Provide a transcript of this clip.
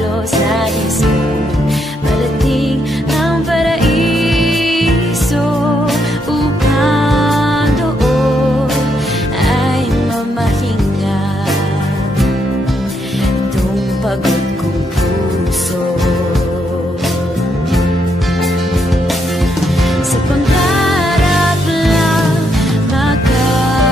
pueblos ariscos.